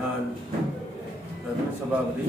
நான் ரத்ன சபாபதி.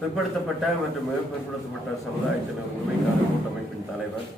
பிற்படுத்தப்பட்ட மற்றும் மிக பிற்படுத்தப்பட்ட சமுதாயத்தினர் உரிமைக்கான கூட்டமைப்பின் தலைவர்.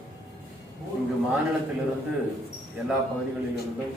இங்கு மாநிலத்திலிருந்து எல்லா பகுதிகளிலிருந்தும்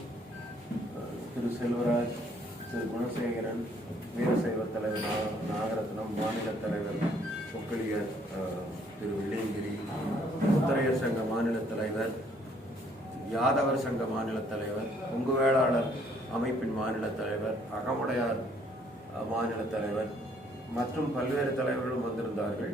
திரு செல்வராஜ் திரு குணசேகரன் வீரசைவ தலைவர் நாகரத்னம் மாநில தலைவர் சொக்கலியர் திரு வெள்ளியங்கிரி முத்தரையர் சங்க மாநில தலைவர் யாதவர் சங்க மாநில தலைவர் கொங்கு வேளாளர் அமைப்பின் மாநில தலைவர் அகமுடையார் மாநில தலைவர் மற்றும் பல்வேறு தலைவர்களும் வந்திருந்தார்கள்.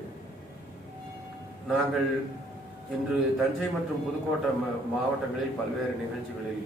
நாங்கள் இன்று தஞ்சை மற்றும் புதுக்கோட்டை மாவட்டங்களில் பல்வேறு நிகழ்ச்சிகளில்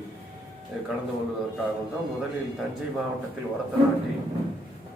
கலந்து கொள்வதற்காக வந்தோம். முதலில் தஞ்சை மாவட்டத்தில் ஒரத்த நாட்டில்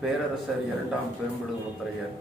பேரரசர் இரண்டாம் பெரும்பிடு முத்தரையர்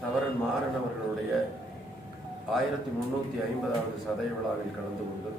சவரன் மாறன் அவர்களுடைய ஆயிரத்தி முன்னூற்றி ஐம்பதாவது சதய விழாவில் கலந்து கொண்டு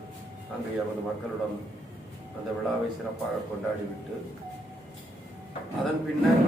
அங்கு எமது மக்களுடன் அந்த விழாவை சிறப்பாக கொண்டாடிவிட்டு அதன் பின்னர்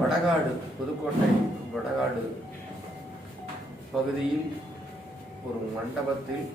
வடகாடு புதுக்கோட்டை வடகாடு பகுதியில் ஒரு மண்டபத்தில்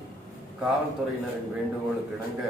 காவல்துறையினரின் வேண்டுகோளுக்கு இணங்க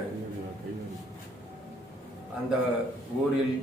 அந்த ஊரில்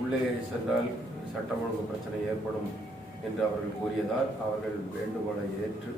உள்ளே சென்றால் சட்டம் ஒழுங்கு பிரச்சனை ஏற்படும். என்று அவர்கள் கூறியதால் அவர்கள் வேண்டுகோளை ஏற்று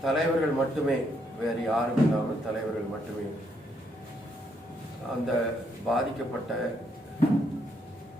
தலைவர்கள் மட்டுமே வேறு யாரும் இல்லாமல் தலைவர்கள் மட்டுமே அந்த பாதிக்கப்பட்ட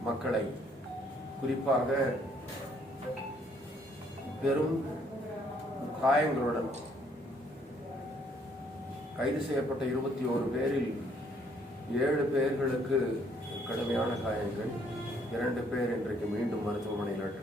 மக்களை குறிப்பாக பெரும் காயங்களுடன் கைது செய்யப்பட்ட இருபத்தி ஓரு பேரில் ஏழு பேர்களுக்கு கடுமையான காயங்கள் இரண்டு பேர் இன்றைக்கு மீண்டும் மருத்துவமனையில்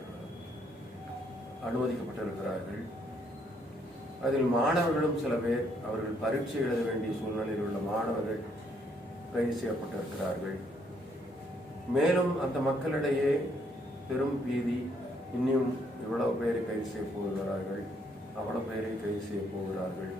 அனுமதிக்கப்பட்டிருக்கிறார்கள். அதில் மாணவர்களும் சில பேர் அவர்கள் பரீட்சை எழுத வேண்டிய சூழ்நிலையில் உள்ள மாணவர்கள் கைது செய்யப்பட்டிருக்கிறார்கள். மேலும் அந்த மக்களிடையே பெரும் பீதி இன்னும் இவ்வளவு பேரை கைது செய்ய போகிறார்கள் அவ்வளவு பேரை கைது செய்ய போகிறார்கள்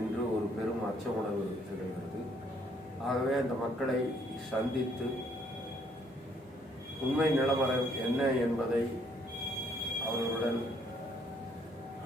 என்று ஒரு பெரும் அச்ச உணர்வு திகழ்கிறது. ஆகவே அந்த மக்களை சந்தித்து உண்மை நிலவரம் என்ன என்பதை அவர்களுடன்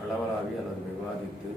அளவலாவி அதன் விவாதித்து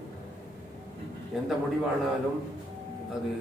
எந்த முடிவானாலும் அது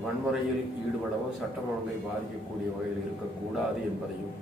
வன்முறையில் ஈடுபடவோ சட்டம் ஒழுங்கை பாதிக்கக்கூடிய வகையில் இருக்கக்கூடாது என்பதையும்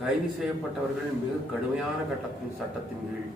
கைது செய்யப்பட்டவர்கள் மிக கடுமையான கட்டத்தின் சட்டத்தின் கீழ்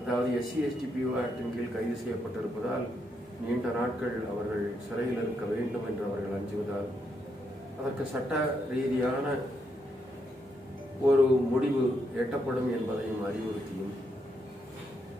அதாவது எஸ்சி எஸ்டி பிஓ ஆக்டின் கீழ் கைது செய்யப்பட்டிருப்பதால் நீண்ட நாட்கள் அவர்கள் சிறையில் இருக்க வேண்டும் என்று அவர்கள் அஞ்சுவதால் அதற்கு சட்ட ரீதியான ஒரு முடிவு எட்டப்படும் என்பதையும் அறிவுறுத்தியும்.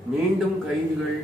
மீண்டும் கைதுகள்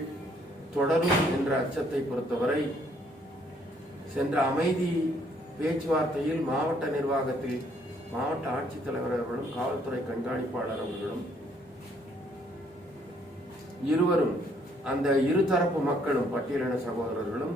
தொடரும் என்ற அச்சத்தை பொறுத்தவரை சென்ற அமைதி பேச்சுவார்த்தையில் மாவட்ட நிர்வாகத்தில் மாவட்ட ஆட்சித்தலைவர் அவர்களும் காவல்துறை கண்காணிப்பாளர் அவர்களும் இருவரும் அந்த இருதரப்பு மக்களும் பட்டியலின சகோதரர்களும்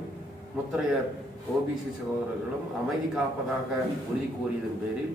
முத்திரையர் ஓபிசி சகோதரர்களும் அமைதி காப்பதாக உறுதி கூறியதன் பேரில்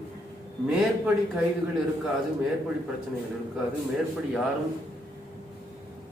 மேற்படி கைதுகள் இருக்காது மேற்படி பிரச்சனைகள் இருக்காது. மேற்படி யாரும்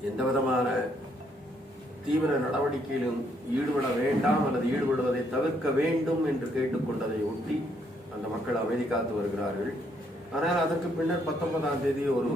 எந்த விதமான தீவிர நடவடிக்கையிலும் ஈடுபட வேண்டாம் அல்லது ஈடுபடுவதை தவிர்க்க வேண்டும் என்று கேட்டுக்கொண்டதை ஒட்டி அந்த மக்கள் அமைதி காத்து வருகிறார்கள். ஆனால் அதற்கு பின்னர் பத்தொன்பதாம் தேதி ஒரு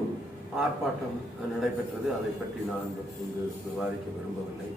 ஆர்ப்பாட்டம் நடைபெற்றது. அதை பற்றி நான் இங்கு விவாதிக்க விரும்பவில்லை.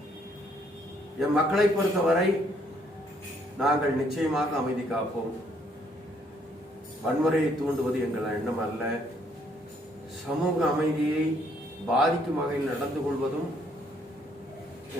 என் மக்களை பொறுத்தவரை நாங்கள் நிச்சயமாக அமைதி காப்போம். வன்முறையை தூண்டுவது எங்கள் எண்ணம் அல்ல. சமூக அமைதியை பாதிக்கும் வகையில் நடந்து கொள்வதும்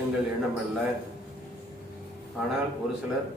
எங்கள் எண்ணம் அல்ல. ஆனால் ஒரு சிலர்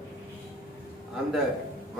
அந்த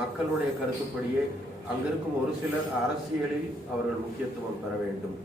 மக்களுடைய கருத்துப்படியே அங்கிருக்கும் ஒரு சிலர் அரசியலில் அவர்கள் முக்கியத்துவம் பெற வேண்டும்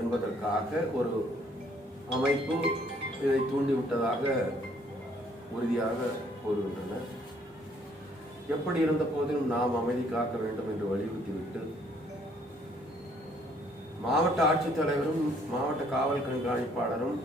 என்பதற்காக ஒரு அமைப்பு இதை தூண்டிவிட்டதாக உறுதியாக கூறுகின்றனர். எப்படி இருந்த போதிலும் நாம் அமைதி காக்க வேண்டும் என்று வலியுறுத்திவிட்டு மாவட்ட ஆட்சித்தலைவரும் மாவட்ட காவல் கண்காணிப்பாளரும்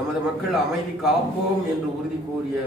எமது மக்கள் அமைதி காப்போம் என்று உறுதி கூறிய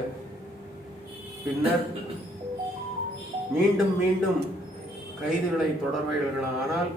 பின்னர் மீண்டும் மீண்டும் கைதுகளை தொடர்வீர்களானால்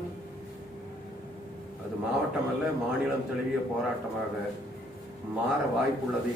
அது மாவட்டம் அல்ல மாநிலம் தழுவிய போராட்டமாக மாற வாய்ப்புள்ளது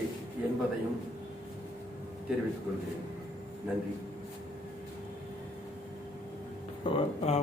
என்பதையும் தெரிவித்துக் கொள்கிறேன். நன்றி.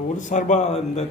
ஒரு சார்பாக இந்த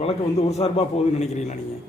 வழக்கு வந்து ஒரு சார்பாக போகுதுன்னு நினைக்கிறீங்களா நீங்கள்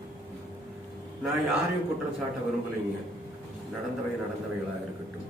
நான் யாரையும் குற்றம் சாட்ட விரும்பலைங்க. நடந்தவை நடந்தவைகளாக இருக்கட்டும்.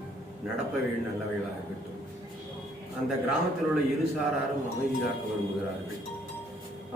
நடப்பவை நல்லவைகளாக இருக்கட்டும். அந்த கிராமத்தில் உள்ள இரு சாராரும் அமைதி காக்க விரும்புகிறார்கள்.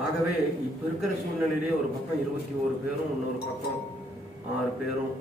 ஆகவே இப்ப இருக்கிற சூழ்நிலையிலே ஒரு பக்கம் இருபத்தி ஓரு பேரும் இன்னொரு பக்கம் ஆறு பேரும்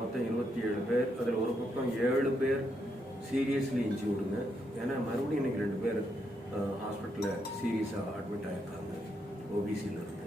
மொத்தம் இருபத்தி ஏழு பேர். அதில் ஒரு பக்கம் ஏழு பேர் சீரியஸ்லி இன்ஜூர்டுங்க ஏன்னா மறுபடியும் இன்னைக்கு ரெண்டு பேர் ஹாஸ்பிட்டலில் சீரியஸாக அட்மிட் ஆகிருக்காங்க ஓபிசியில் இருந்து.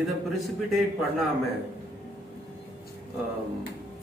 இதை ப்ரிசிபிடேட் பண்ணாமல்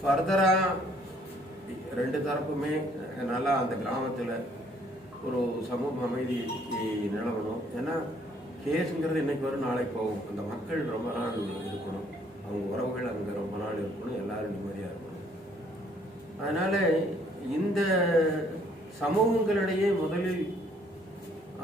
ஃபர்தராக ரெண்டு தரப்புமே நல்லா அந்த கிராமத்தில் ஒரு சமூக அமைதி நிலவணும். ஏன்னா கேஸுங்கிறது இன்னைக்கு வரும் நாளைக்கு போகும். அந்த மக்கள் ரொம்ப நாள் இருக்கணும். அவங்க உறவுகள் அங்கே ரொம்ப நாள் இருக்கணும். எல்லாரும் நிம்மதியாக இருக்கணும். அதனால் இந்த சமூகங்களிடையே முதலில்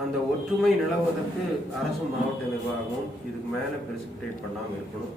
அந்த ஒற்றுமை நிலவுவதற்கு அரசு மாவட்ட நிர்வாகம் இதுக்கு மேலே பிரிசிபிடேட் பண்ணாமல் இருக்கணும்.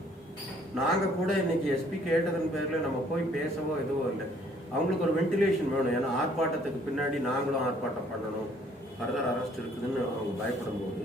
நாங்கள் கூட இன்னைக்கு எஸ்பி கேட்டதன் பேரில் நம்ம போய் பேசவோ எதுவோ இல்லை. அவங்களுக்கு ஒரு வென்டிலேஷன் வேணும். ஏன்னா ஆர்ப்பாட்டத்துக்கு பின்னாடி நாங்களும் ஆர்ப்பாட்டம் பண்ணணும். ஃபர்தர் அரெஸ்ட் இருக்குதுன்னு அவங்க பயப்படும் போது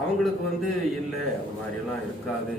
அவங்களுக்கு வந்து இல்லை அந்த மாதிரியெல்லாம் இருக்காது.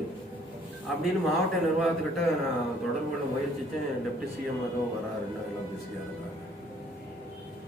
அப்படின்னு மாவட்ட நிர்வாகத்துக்கிட்ட நான் தொடர்பு கொள்ள முயற்சித்தேன் டெப்டி சிஎம் எதுவும் வராருன்னு எல்லாம் பிஸியாக இருக்காங்க.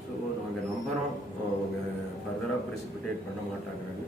ஸோ நாங்கள் நம்புகிறோம் அவங்க ஃபர்தராக ப்ரெசிபிடேட் பண்ண மாட்டாங்கன்னு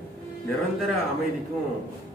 நிரந்தர அமைதிக்கும்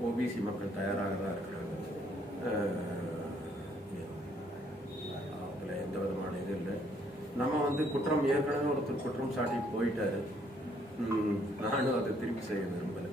ஓபிசி மக்கள் தயாராக தான் இருக்கிறாங்க. அதில் எந்த விதமான இது இல்லை. நம்ம வந்து குற்றம் ஏற்கனவே ஒருத்தர் குற்றம் சாட்டி போயிட்டாரு. நானும் அதை திருப்பி செய்ய விரும்பலை.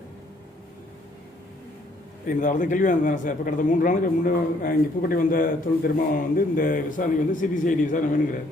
இந்த அடுத்த கேள்வி அதுதான் சார். இப்போ கடந்த மூன்று நாளுக்கு முன்னே இங்கே பூக்கட்டி வந்த தொழில் திரும்ப வந்து இந்த விசாரணை வந்து சிபிசிஐடி விசாரணை வேணுங்கிறாரு.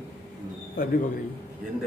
அது எப்படி பார்க்குறீங்க? எந்த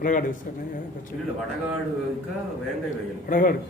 வடகாடு விசாரணை பிரச்சனை. இல்லை வடகாடுக்கா வேங்கை வயல்? வடகாடு.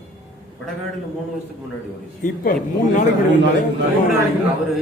வடகாடுல மூணு வருஷத்துக்கு முன்னாடி ஒரு இப்போ மூணு நாளைக்கு மூணு நாளைக்கு முன்னாடி. அவரு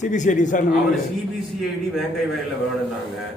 சிபிசிஐடி விசாரணை அவர். சிபிசிஐடி வேங்கை வயல்ல வேணும்னாங்க.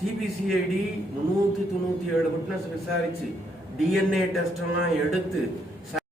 சிபிசிஐடி முன்னூத்தி தொண்ணூத்தி ஏழு விட்னஸ் விசாரிச்சு. டிஎன்ஏ டெஸ்ட் எல்லாம் எடுத்து